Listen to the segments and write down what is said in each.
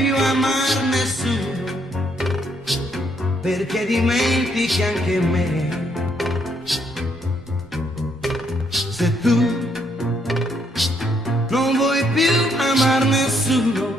più amare nessuno, perché dimentichi anche me. Se tu non vuoi più amare nessuno,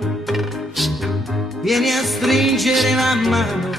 vieni a stringere la mano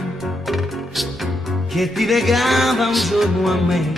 che ti legava un giorno a me,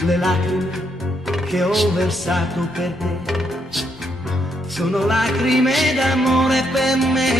le lacrime che ho versato per te sono lacrime d'amore per me.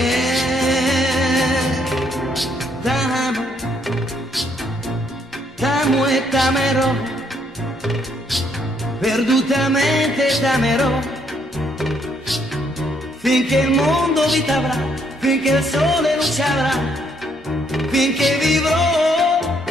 T'amo, t'amo e t'amerò, perdutamente t'amerò, finché il mondo vita avrà, finché il sole luce avrà, finché vivrò,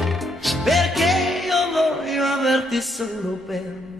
perché io voglio averti solo per me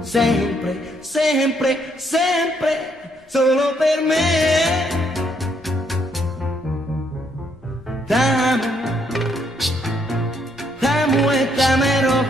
sempre, sempre, sempre, solo per me. T'amo, t'amo e t'amerò,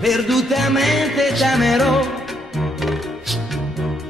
perdutamente t'amerò,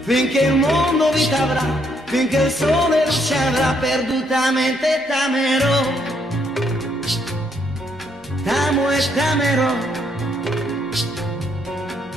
finché il mondo vita avrà, finché il sole avrà, perdutamente t'amerò. T'amo e t'amerò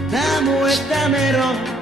t'amo e t'amerò.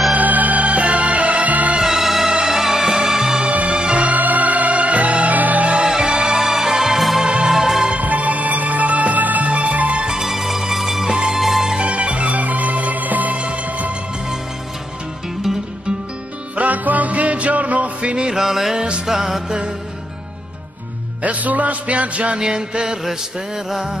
Sulla spiaggia niente resterà.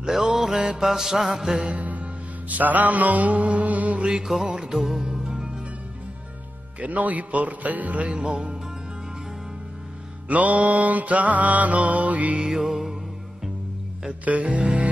Le ore passate saranno un ricordo che noi porteremo lontano io e te.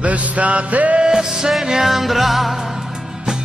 L'estate se ne andrà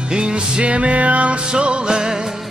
insieme al sole.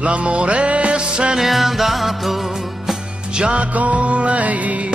L'amore se n'è andato già con lei.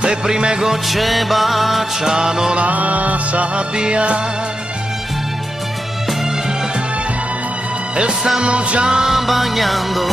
Le prime gocce baciano la sabbia e stanno già bagnando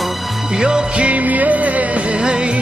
gli occhi miei.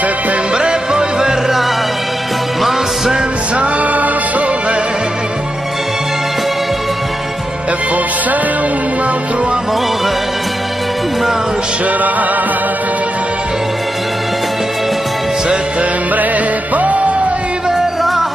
Settembre poi verrà, ma senza E forse un altro amore nascerà. Settembre poi verrà,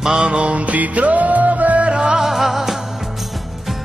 ma non ti troverà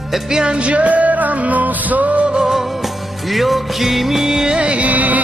e piangeranno solo gli occhi miei.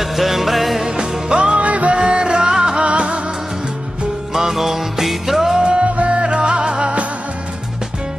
Settembre poi verrà, ma non ti troverà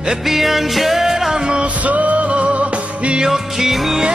e piangeranno solo gli occhi miei.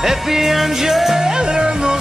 E piangeranno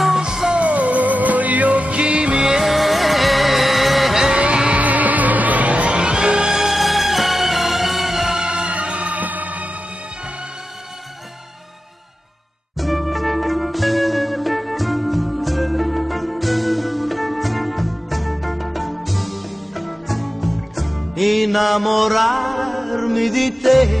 innamorarmi di te.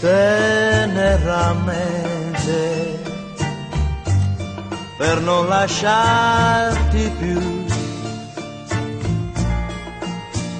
Teneramente per non lasciarti più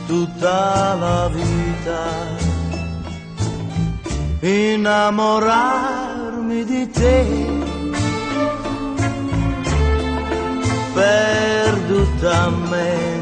tutta la vita. Innamorarmi di te. Perdutamente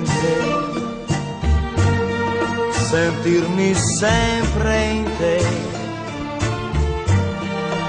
sentirmi sempre in te.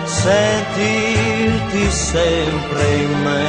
Sentirti sempre in me.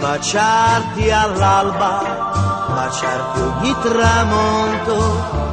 Baciarti all'alba baciarti ogni tramonto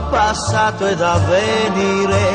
passato ed avvenire,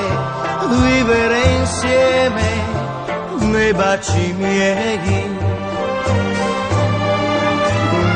vivere insieme nei baci miei,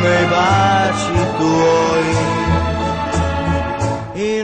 nei baci tuoi,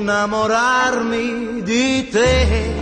innamorarmi di te.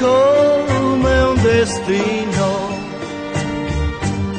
Come un destino,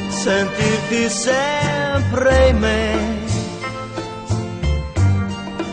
sentirti sempre in me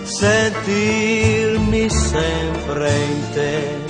sentirmi sempre in te.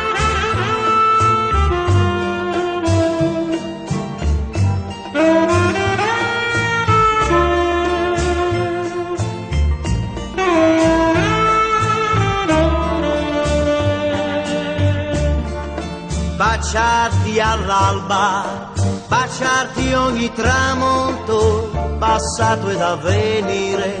All'alba baciarti ogni tramonto, passato ed avvenire,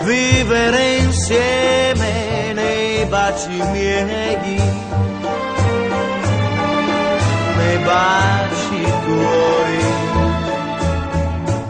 vivere insieme nei baci miei, nei baci tuoi,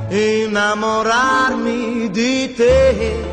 innamorarmi di te.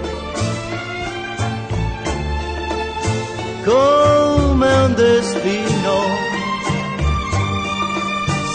Come un destino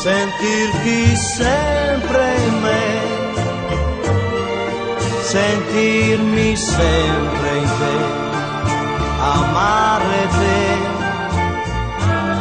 sentirti sempre in me, sentirmi sempre in te, amare te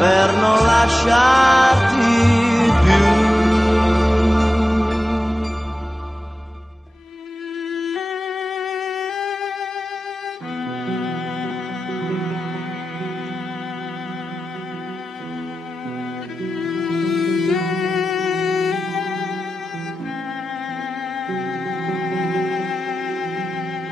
per non lasciarti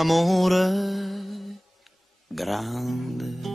amore grande.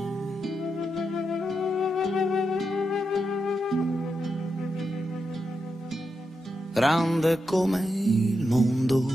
Grande come il mondo.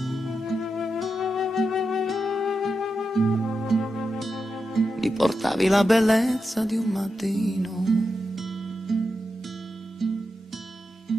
Mi portavi la bellezza di un mattino,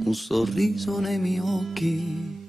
un sorriso nei miei occhi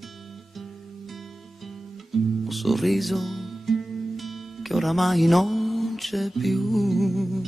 sorriso che oramai non c'è più.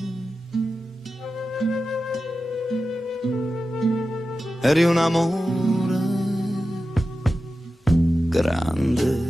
Eri un amore grande.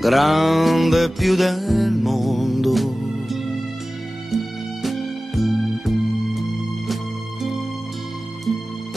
Grande più del mondo.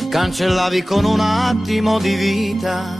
cancellavi con un attimo di vita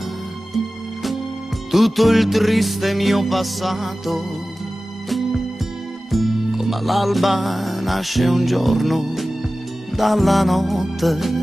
tutto il triste mio passato, come all'alba nasce un giorno dalla notte.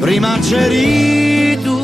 Prima c'eri tu,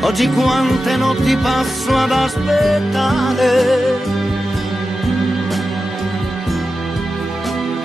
oggi quante notti passo ad aspettare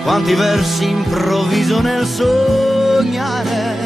quanti versi improvviso nel sognare.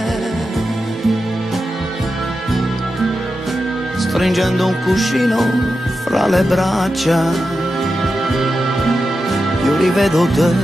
Stringendo un cuscino fra le braccia, io rivedo te.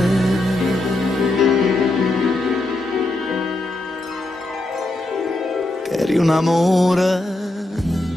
Che eri un amore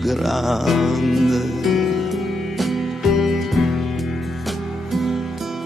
grande,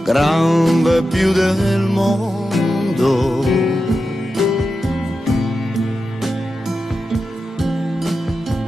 grande più del mondo.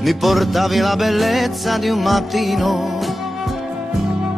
Mi portavi la bellezza di un mattino,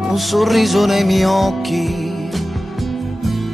un sorriso nei miei occhi,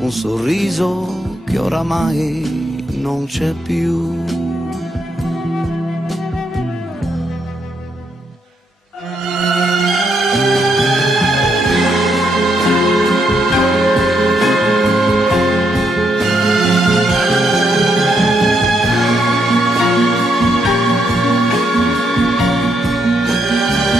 un sorriso che oramai non c'è più.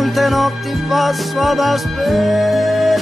Quante notti passo ad aspettare,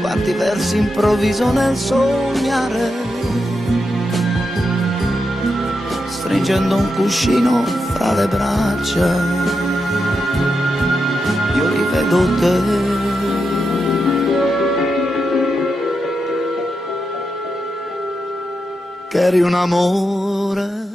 quanti versi improvviso nel sognare, stringendo un cuscino fra le braccia, io rivedo te. che eri un amore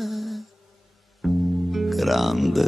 grande,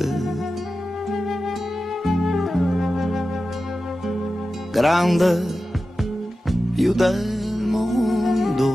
grande più del mondo.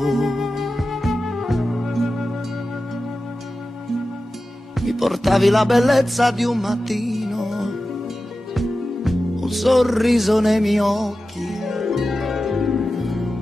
Mi portavi la bellezza di un mattino, un sorriso nei miei occhi,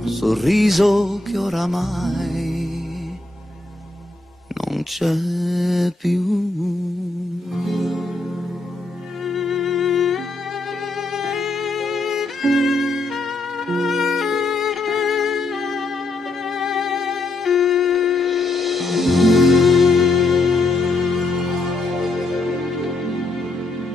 un sorriso che oramai non c'è più.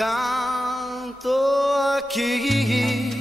Accanto a chi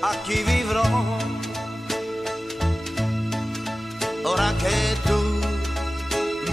a chi vivrò ora che tu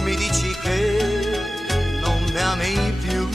mi dici che non mi ami più.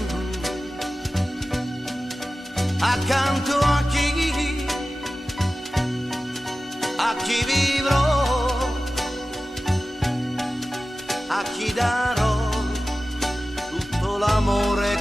Accanto a chi? A chi vivrò? A chi darò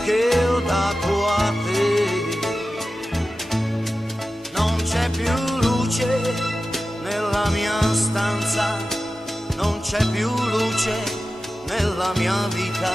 che ho dato a te. Non c'è più luce nella mia stanza, non c'è più luce nella mia vita.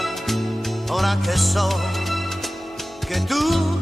Ora che so che tu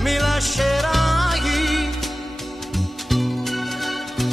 mi lascerai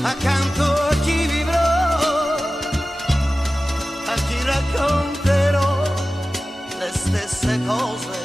accanto a chi vivrò, a chi racconterò le stesse cose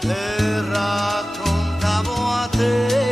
che raccontavo a te.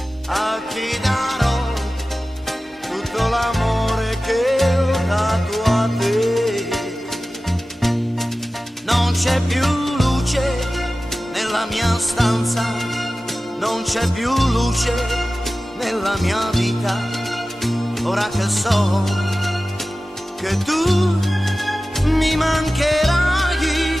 Mi mancherai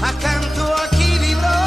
accanto a chi vivrò,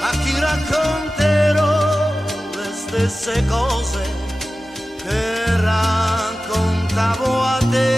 a chi racconterò le stesse cose che raccontavo a te.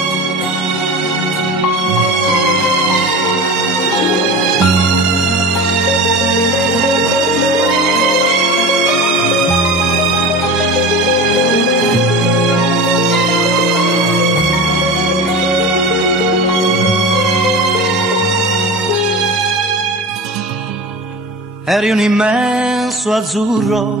Eri un immenso azzurro,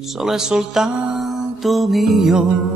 solo e soltanto mio.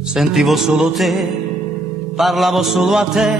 Sentivo solo te, parlavo solo a te,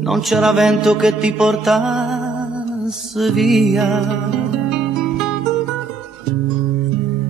non c'era vento che ti portasse via.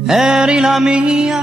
Eri la mia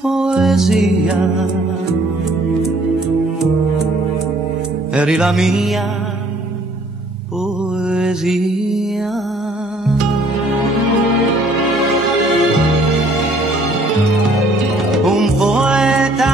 poesia. Eri la mia poesia. Un poeta,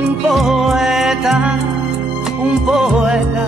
un poeta, un poeta,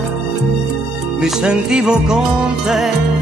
mi sentivo con te.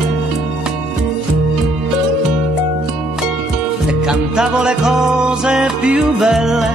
Cantavo le cose più belle,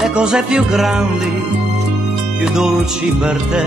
le cose più grandi più dolci per te.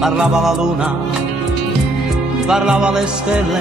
Parlava la luna, parlava le stelle,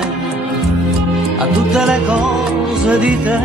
a tutte le cose di te.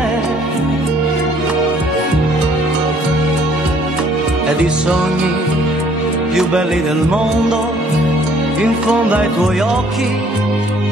Ed i sogni più belli del mondo, in fondo ai tuoi occhi,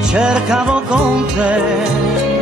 cercavo con te.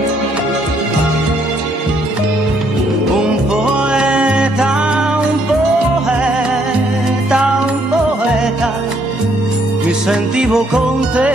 Sentivo con te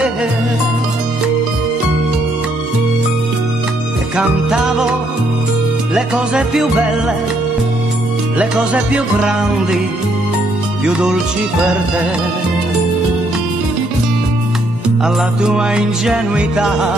e cantavo le cose più belle, le cose più grandi, più dolci per te. Alla tua ingenuità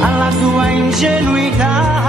alla tua ingenuità.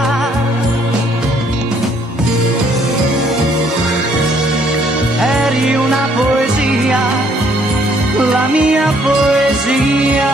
Eri una poesia, la mia poesia.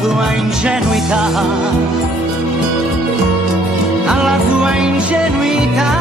Tua ingenuità, alla tua ingenuità.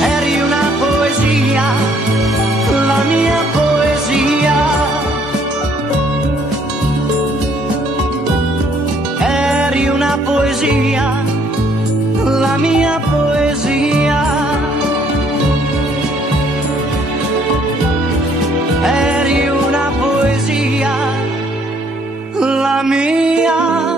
Eri una poesia, la mia poesia. Eri una poesia,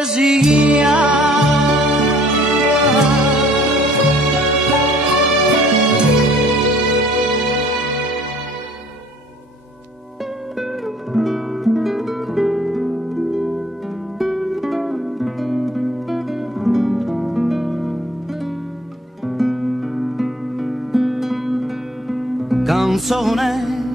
poesia.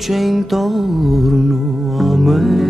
Luce intorno a me.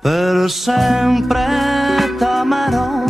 Per sempre t'amerò,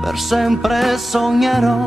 per sempre sognerò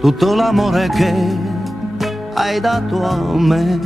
tutto l'amore che hai dato a me.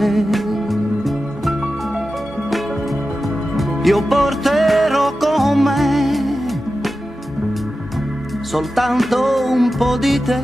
Io porterò soltanto un po' di te,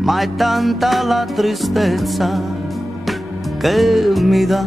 ma è tanta la tristezza che mi dà.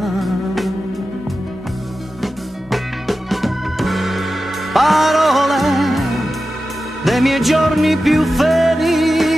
Parole dei miei giorni più felici,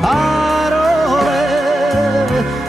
parole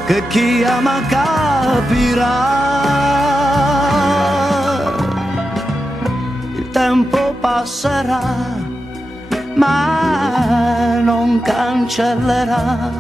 che chi ama capirà. Passerà, ma non cancellerà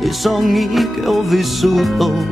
i sogni che ho vissuto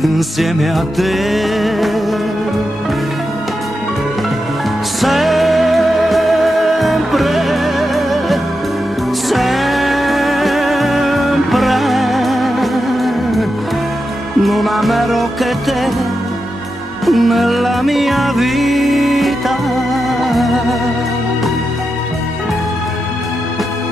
insieme a te. Sempre, sempre, non amerò che te nella mia vita.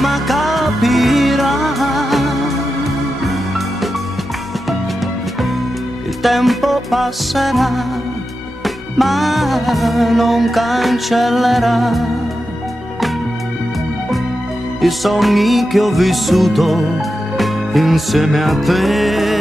Ama capirà. Il tempo passerà, ma non cancellerà i sogni che ho vissuto insieme a te.